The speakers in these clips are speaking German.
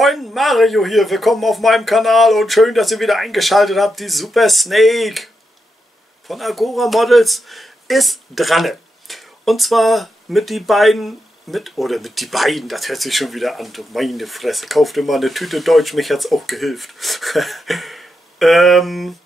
Moin, Mario hier, willkommen auf meinem Kanal und schön, dass ihr wieder eingeschaltet habt. Die Super Snake von Agora Models ist dran. Und zwar mit die beiden, mit, oder mit die beiden, das hört sich schon wieder an, du meine Fresse, kauft immer eine Tüte Deutsch, mich hat's auch gehilft. ähm,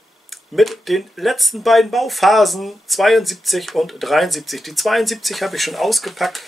mit den letzten beiden Bauphasen 72 und 73. Die 72 habe ich schon ausgepackt.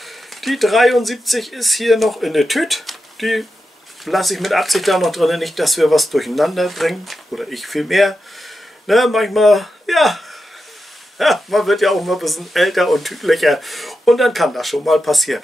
Die 73 ist hier noch in der Tüte. Die lasse ich mit Absicht da noch drin, nicht, dass wir was durcheinander bringen. Oder ich viel mehr. Ne, manchmal, ja, ja, man wird ja auch mal ein bisschen älter und tütlicher. Und dann kann das schon mal passieren.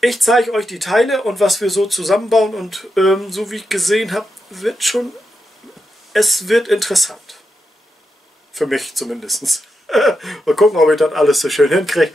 Ich zeige euch die Teile und was wir so zusammenbauen. Und ähm, so wie ich gesehen habe, wird schon, es wird interessant. Für mich zumindest. mal gucken, ob ich das alles so schön hinkriege.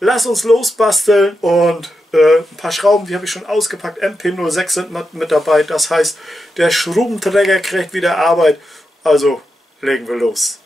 Lass uns losbasteln und äh, ein paar Schrauben, die habe ich schon ausgepackt. MP06 sind mit dabei. Das heißt, der Schraubenträger kriegt wieder Arbeit. Also legen wir los.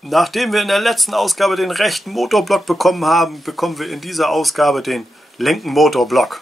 Nachdem wir in der letzten Ausgabe den rechten Motorblock bekommen haben, bekommen wir in dieser Ausgabe den linken Motorblock.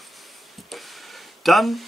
Dann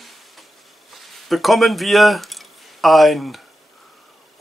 bekommen wir ein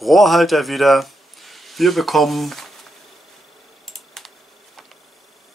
Rohrhalter wieder. Wir bekommen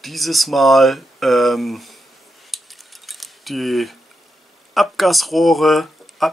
dieses Mal ähm, die Abgasrohre,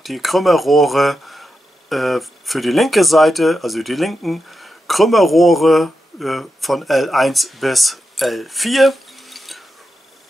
die Krümmerrohre äh, für die linke Seite, also die linken Krümmerrohre äh, von L1 bis L4.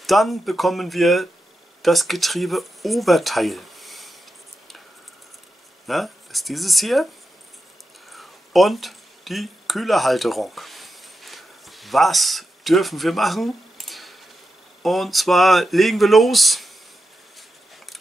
Dann bekommen wir das Getriebe-Oberteil. Ja, ist dieses hier. Und die Kühlerhalterung. Was dürfen wir machen. Und zwar legen wir los,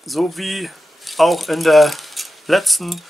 so wie auch in der letzten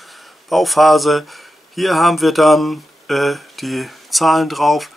Bauphase. Hier haben wir dann äh, die Zahlen drauf,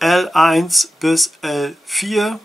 L1 bis L4.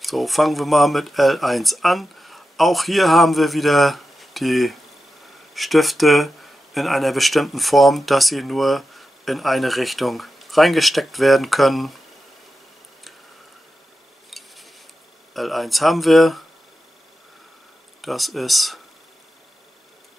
So, fangen wir mal mit L1 an. Auch hier haben wir wieder die Stifte in einer bestimmten Form, dass sie nur in eine Richtung reingesteckt werden können. L1 haben wir. Das ist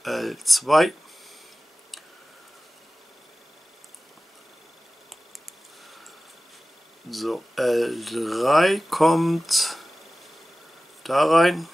L2. So, L3 kommt da rein.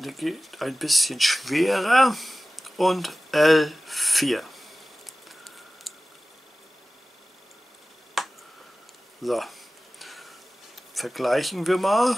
Der geht ein bisschen schwerer und L4. So, vergleichen wir mal.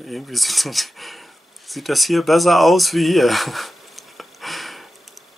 Irgendwie sieht sieht das hier besser aus wie hier.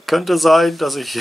Könnte sein, dass ich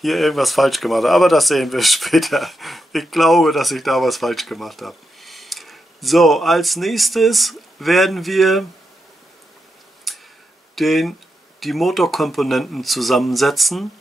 hier irgendwas falsch gemacht habe, aber das sehen wir später. Ich glaube, dass ich da was falsch gemacht habe. So, als nächstes werden wir den, die Motorkomponenten zusammensetzen.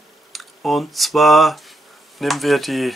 Und zwar nehmen wir die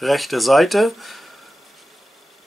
rechte Seite,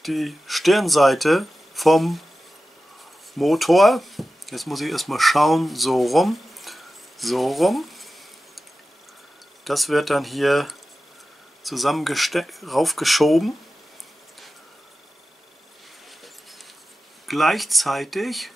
die Stirnseite vom Motor. Jetzt muss ich erstmal schauen, so rum, so rum. Das wird dann hier zusammen raufgeschoben. Gleichzeitig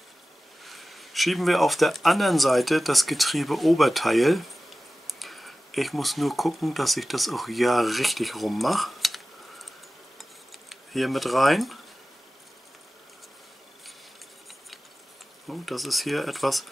schieben wir auf der anderen Seite das Getriebe-Oberteil. Ich muss nur gucken, dass ich das auch ja richtig rum mache. Hier mit rein. Oh, das ist hier etwas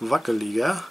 wackeliger.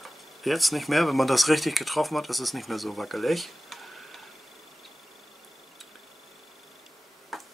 Jetzt nicht mehr, wenn man das richtig getroffen hat, ist es nicht mehr so wackelig.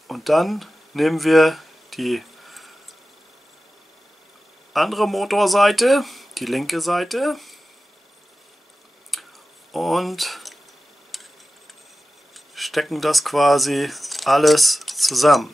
Und dann nehmen wir die andere Motorseite, die linke Seite und stecken das quasi alles zusammen.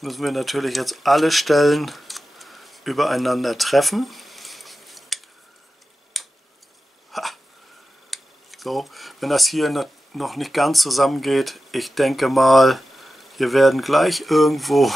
Müssen wir natürlich jetzt alle Stellen übereinander treffen. So, wenn das hier noch nicht ganz zusammengeht, ich denke mal, hier werden gleich irgendwo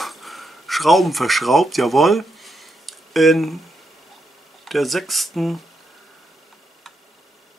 Schrauben verschraubt, jawohl. In der sechsten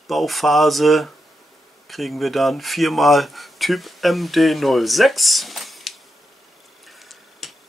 Bauphase kriegen wir dann viermal Typ MD06.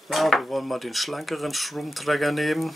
Ja, wir wollen mal den schlankeren Stromträger nehmen.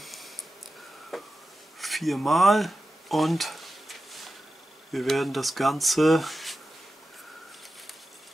Viermal und wir werden das Ganze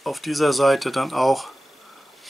auf dieser Seite dann auch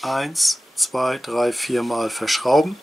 1, 2, 3, 4 Mal verschrauben.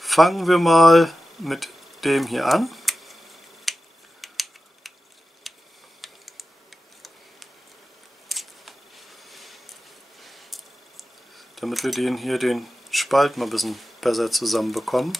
Fangen wir mal mit dem hier an. Damit wir den hier den Spalt mal ein bisschen besser zusammenbekommen.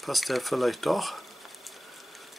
Passt der vielleicht doch?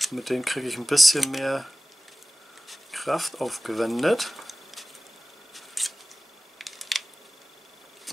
Mit dem kriege ich ein bisschen mehr Kraft aufgewendet.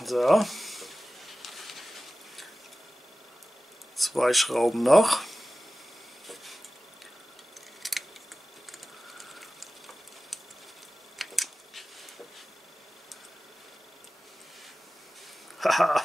So. Zwei Schrauben noch. Haha.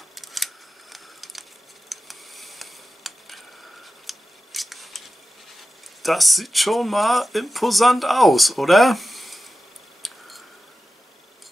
Das sieht schon mal imposant aus, oder?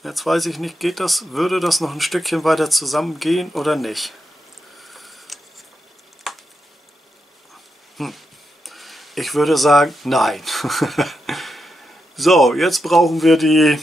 Jetzt weiß ich nicht, geht das, würde das noch ein Stückchen weiter zusammengehen oder nicht? Hm. Ich würde sagen, nein. so, jetzt brauchen wir die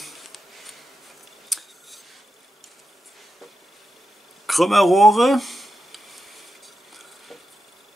Krümmerrohre.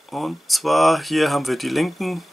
Und zwar hier haben wir die linken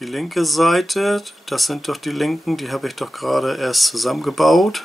die linke Seite, das sind doch die linken, die habe ich doch gerade erst zusammengebaut.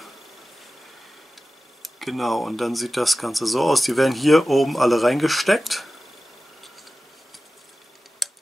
Genau, und dann sieht das Ganze so aus. Die werden hier oben alle reingesteckt.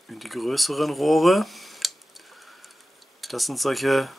In die größeren Rohre. Das sind solche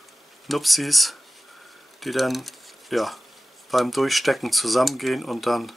Nupsis, die dann ja, beim Durchstecken zusammengehen und dann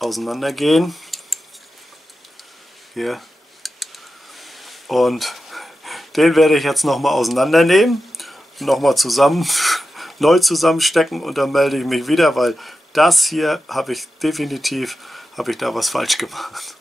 auseinandergehen. Hier. Und den werde ich jetzt nochmal auseinandernehmen, nochmal zusammen, neu zusammenstecken und dann melde ich mich wieder, weil das hier habe ich definitiv, habe ich da was falsch gemacht.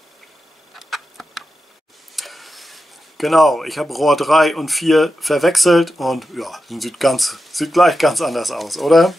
Genau, ich habe Rohr 3 und 4 verwechselt und ja, sieht, ganz, sieht gleich ganz anders aus, oder?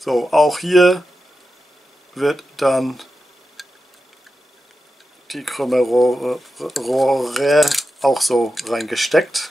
So, auch hier wird dann die Krümmelrohre auch so reingesteckt.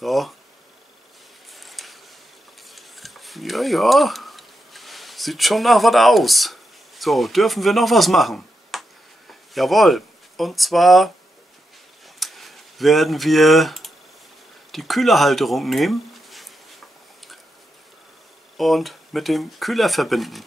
So. Ja, ja. Sieht schon nach was aus. So, dürfen wir noch was machen? Jawohl. Und zwar werden wir die Kühlerhalterung nehmen und mit dem Kühler verbinden.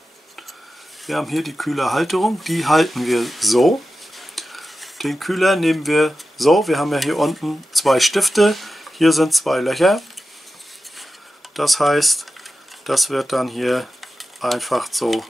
Wir haben hier die Kühlerhalterung, die halten wir so. Den Kühler nehmen wir so, wir haben ja hier unten zwei Stifte, hier sind zwei Löcher. Das heißt, das wird dann hier einfach so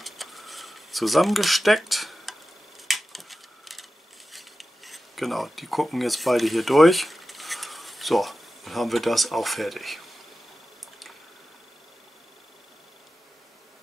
zusammengesteckt. Genau, die gucken jetzt beide hier durch. So, dann haben wir das auch fertig.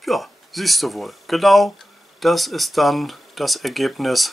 Ja, siehst du wohl. Genau das ist dann das Ergebnis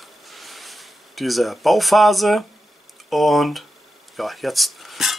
dieser Bauphase. Und ja, jetzt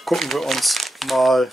gucken wir uns mal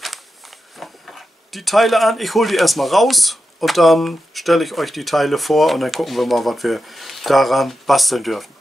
die Teile an. Ich hole die erstmal raus und dann stelle ich euch die Teile vor und dann gucken wir mal, was wir daran basteln dürfen.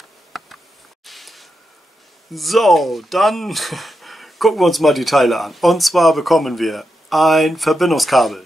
So, dann gucken wir uns mal die Teile an. Und zwar bekommen wir ein Verbindungskabel,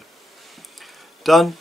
dann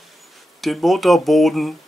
den Motorboden,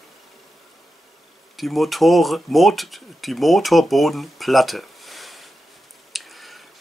die, Motor, Mot, die Motorbodenplatte.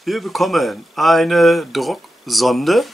Wir bekommen eine Drucksonde,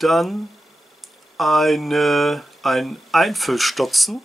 dann eine, ein Einfüllstutzen,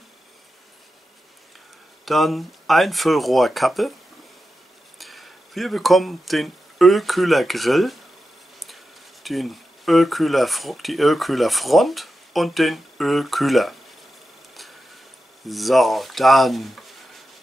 dann Einfüllrohrkappe. Wir bekommen den Ölkühlergrill, den Ölkühler, die Ölkühlerfront und den Ölkühler. So, dann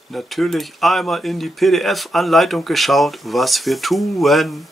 natürlich einmal in die PDF-Anleitung geschaut, was wir tun.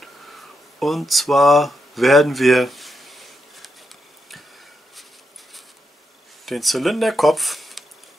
Und zwar werden wir den Zylinderkopf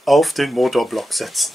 auf den Motorblock setzen.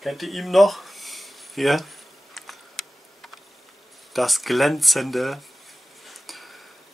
Kennt ihr ihn noch? Hier. Das glänzende.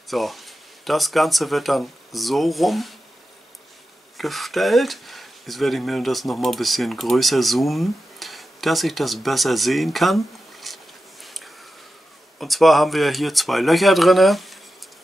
So, das Ganze wird dann so rum gestellt. Jetzt werde ich mir das noch mal ein bisschen größer zoomen, dass ich das besser sehen kann. Und zwar haben wir hier zwei Löcher drin.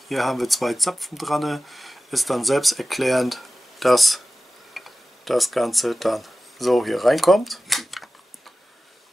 Hier haben wir zwei Zapfen dran. Ist dann selbsterklärend, dass das Ganze dann so hier reinkommt.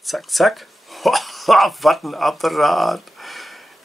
Zack, zack. Was ein Apparat.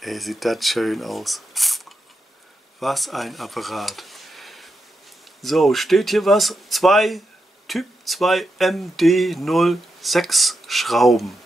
Ey, sieht das schön aus. Was ein Apparat. So, steht hier was? Zwei Typ 2 MD06 Schrauben.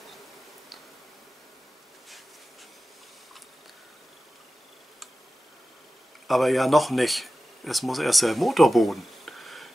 Aber ja noch nicht. Es muss erst der Motorboden.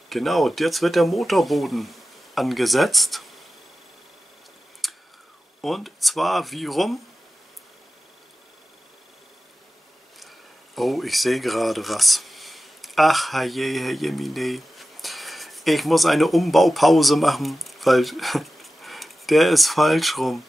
Genau, jetzt wird der Motorboden angesetzt. Und zwar wie rum? Oh, ich sehe gerade was. Ach, herrje, Herr Jemine. Ich muss eine Umbaupause machen, weil der ist falsch rum.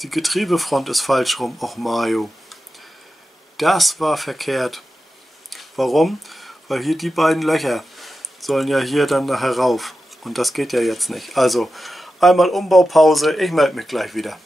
Die Getriebefront ist falsch rum. Och, Mario. Das war verkehrt. Warum? Weil hier die beiden Löcher sollen ja hier dann nachher rauf. Und das geht ja jetzt nicht. Also, einmal Umbaupause. Ich melde mich gleich wieder.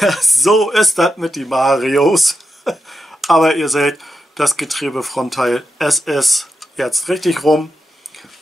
so ist das mit die Marios. Aber ihr seht, das Getriebefrontteil, es ist jetzt richtig rum.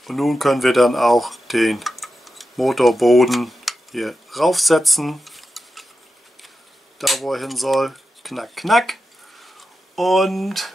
Und nun können wir dann auch den Motorboden hier raufsetzen. Da wo er hin soll. Knack, knack. Und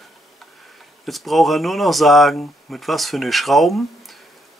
jetzt braucht er nur noch sagen, mit was für eine Schrauben.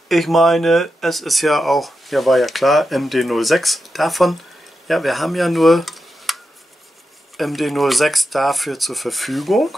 Ich meine, es ist ja auch, ja war ja klar, MD06 davon. Ja, wir haben ja nur MD06 dafür zur Verfügung.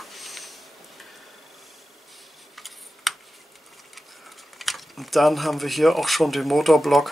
Und dann haben wir hier auch schon den Motorblock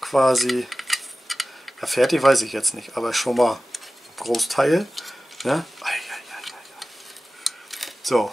quasi, ja fertig weiß ich jetzt nicht, aber schon mal ein Großteil. Ne? So.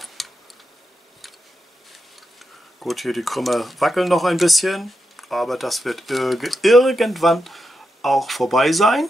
Gut, hier die Krümmer wackeln noch ein bisschen, aber das wird irgendwann auch vorbei sein.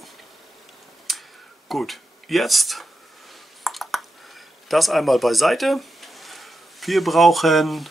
Gut, jetzt das einmal beiseite. Wir brauchen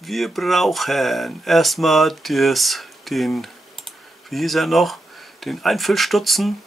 wir brauchen erstmal das, den, wie hieß er noch, den Einfüllstutzen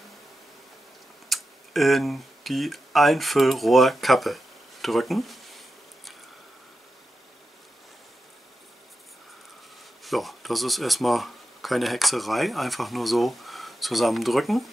in die Einfüllrohrkappe drücken. Ja, das ist erstmal keine Hexerei, einfach nur so zusammendrücken.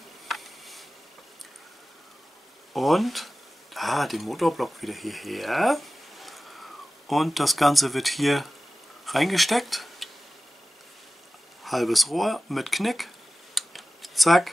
Und ah, den Motorblock wieder hierher. Und das Ganze wird hier reingesteckt. Halbes Rohr mit Knick. Zack.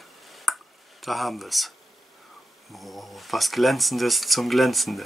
Da haben wir es. Oh, was Glänzendes zum Glänzenden.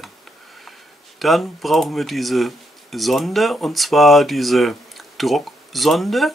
Dann brauchen wir diese Sonde und zwar diese Drucksonde.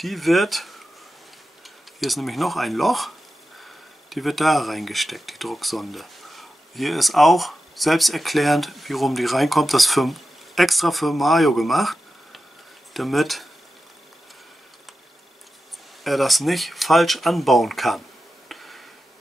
Die wird, hier ist nämlich noch ein Loch, die wird da reingesteckt, die Drucksonde. Hier ist auch selbsterklärend, wie rum die reinkommt. Das für, extra für Mario gemacht, damit er das nicht falsch anbauen kann.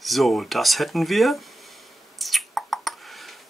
So, das hätten wir.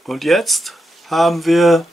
Und jetzt haben wir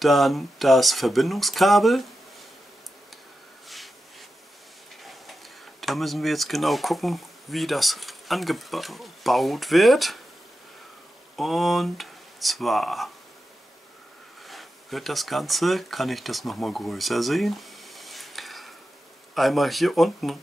dann das Verbindungskabel. Da müssen wir jetzt genau gucken, wie das angebaut wird. Und zwar wird das Ganze, kann ich das nochmal größer sehen, einmal hier unten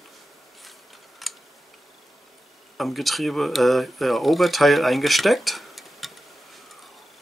am Getriebe äh, Oberteil eingesteckt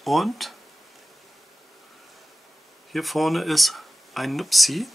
und hier vorne ist ein Nupsi.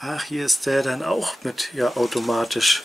Ach, hier ist der dann auch mit ja automatisch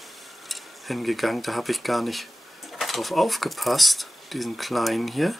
hingegangen. Da habe ich gar nicht drauf aufgepasst. diesen kleinen hier.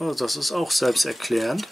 Oh, das ist auch selbsterklärend.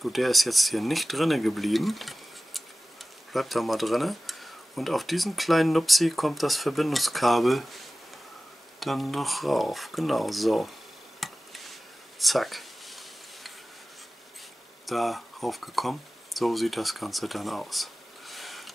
Gut, der ist jetzt hier nicht drinne geblieben. Bleibt da mal drinne. Und auf diesen kleinen Nupsi kommt das Verbindungskabel dann noch rauf. Genau so. Zack. Da raufgekommen. So sieht das Ganze dann aus.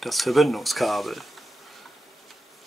Das Verbindungskabel.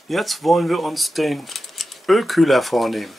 Jetzt wollen wir uns den Ölkühler vornehmen.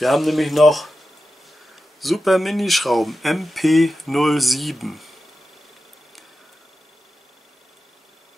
Wir haben nämlich noch Super Mini Schrauben MP07.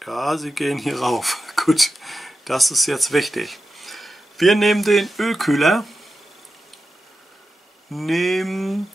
Ja, sie gehen hier rauf. Gut, das ist jetzt wichtig. Wir nehmen den Ölkühler, nehmen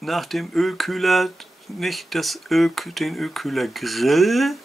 nach dem Ölkühler nicht das Öl, den Ölkühler Grill,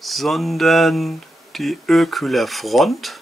sondern die Ölkühlerfront.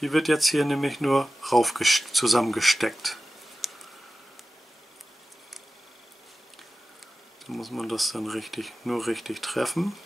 Die wird jetzt hier nämlich nur rauf zusammengesteckt. Da muss man das dann richtig, nur richtig treffen.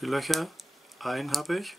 Die Löcher, einen habe ich.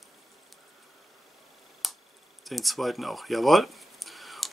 Den zweiten auch, jawohl.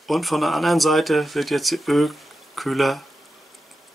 Und von der anderen Seite wird jetzt die Ölkühler,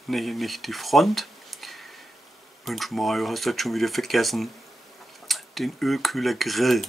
nee, nicht die Front. Mensch Mario, hast du das schon wieder vergessen. Den Ölkühler Grill.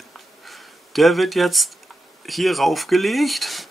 Der wird jetzt hier raufgelegt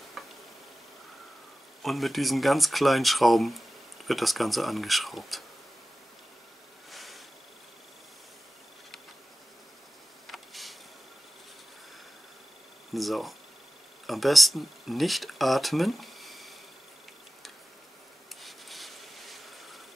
und mit diesen ganz kleinen Schrauben wird das Ganze angeschraubt. So, am besten nicht atmen.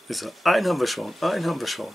So, einen haben wir schon, einen haben wir schon.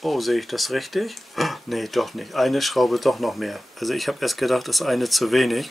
Oh, sehe ich das richtig? Nee, doch nicht. Eine Schraube doch noch mehr. Also ich habe erst gedacht, das ist eine zu wenig.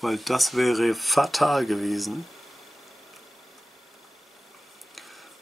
Weil das wäre fatal gewesen.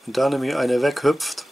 Wenn da nämlich eine weghüpft,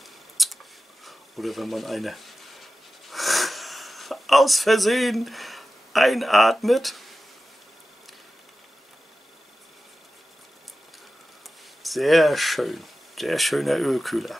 oder wenn man eine aus Versehen einatmet, sehr schön, sehr schöner Ölkühler.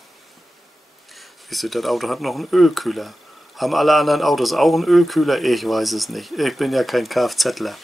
Siehst du, das Auto hat noch einen Ölkühler. Haben alle anderen Autos auch einen Ölkühler? Ich weiß es nicht. Ich bin ja kein Kfzler.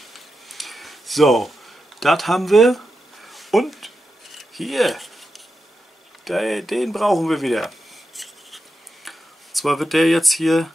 So, das haben wir. Und hier, den brauchen wir wieder. Und zwar wird der jetzt hier,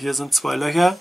hier sind zwei Löcher,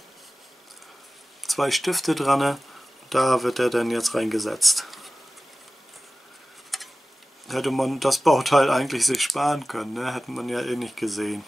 zwei Stifte dran. Da wird er dann jetzt reingesetzt hätte man das Bauteil eigentlich sich sparen können. Ne? Hätte man ja eh nicht gesehen.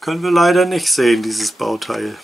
Können wir leider nicht sehen, dieses Bauteil.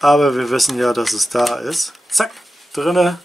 Aber wir wissen ja, dass es da ist. Zack, drinne,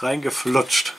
reingeflutscht.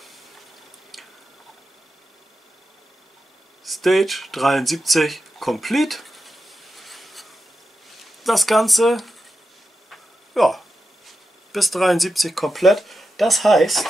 Stage 73 complete. Das Ganze, ja, bis 73 komplett. Das heißt,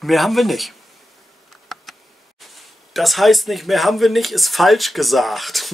Mehr haben wir nicht. Das heißt nicht, mehr haben wir nicht, ist falsch gesagt.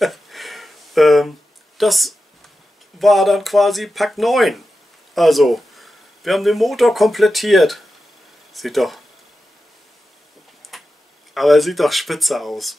ähm, das war dann quasi Pack 9. Also, wir haben den Motor komplettiert. Sieht doch. Aber er sieht doch spitze aus.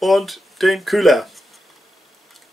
Und den Kühler.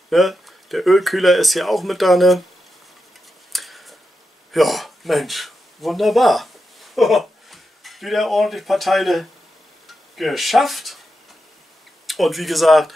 Ne? Der Ölkühler ist hier auch mit dran. Ja, Mensch, wunderbar. wieder ordentlich paar Teile geschafft. Und wie gesagt,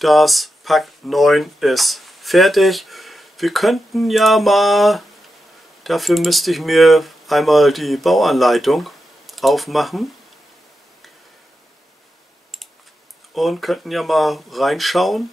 das Pack 9 ist fertig. Wir könnten ja mal, dafür müsste ich mir einmal die Bauanleitung aufmachen. Und könnten ja mal reinschauen,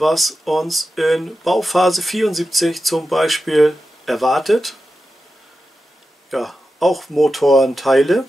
was uns in Bauphase 74 zum Beispiel erwartet. Ja, auch Motorenteile.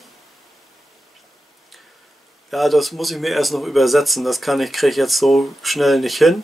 Ja, das muss ich mir erst noch übersetzen. Das kann ich, kriege ich jetzt so schnell nicht hin.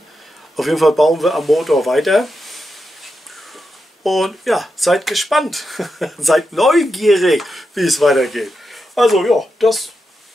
Auf jeden Fall bauen wir am Motor weiter. Und ja, seid gespannt. seid neugierig, wie es weitergeht. Also ja, das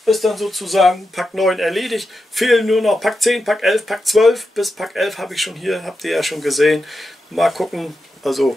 ist dann sozusagen Pack 9 erledigt. Fehlen nur noch Pack 10, Pack 11, Pack 12. Bis Pack 11 habe ich schon hier, habt ihr ja schon gesehen. Mal gucken. Also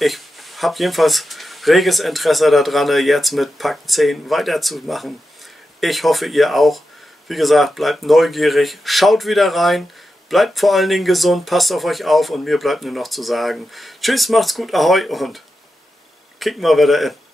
ich habe jedenfalls reges Interesse daran, jetzt mit Pack 10 weiterzumachen. Ich hoffe, ihr auch. Wie gesagt, bleibt neugierig, schaut wieder rein, bleibt vor allen Dingen gesund, passt auf euch auf und mir bleibt nur noch zu sagen, tschüss, macht's gut, ahoi und kick mal wieder in.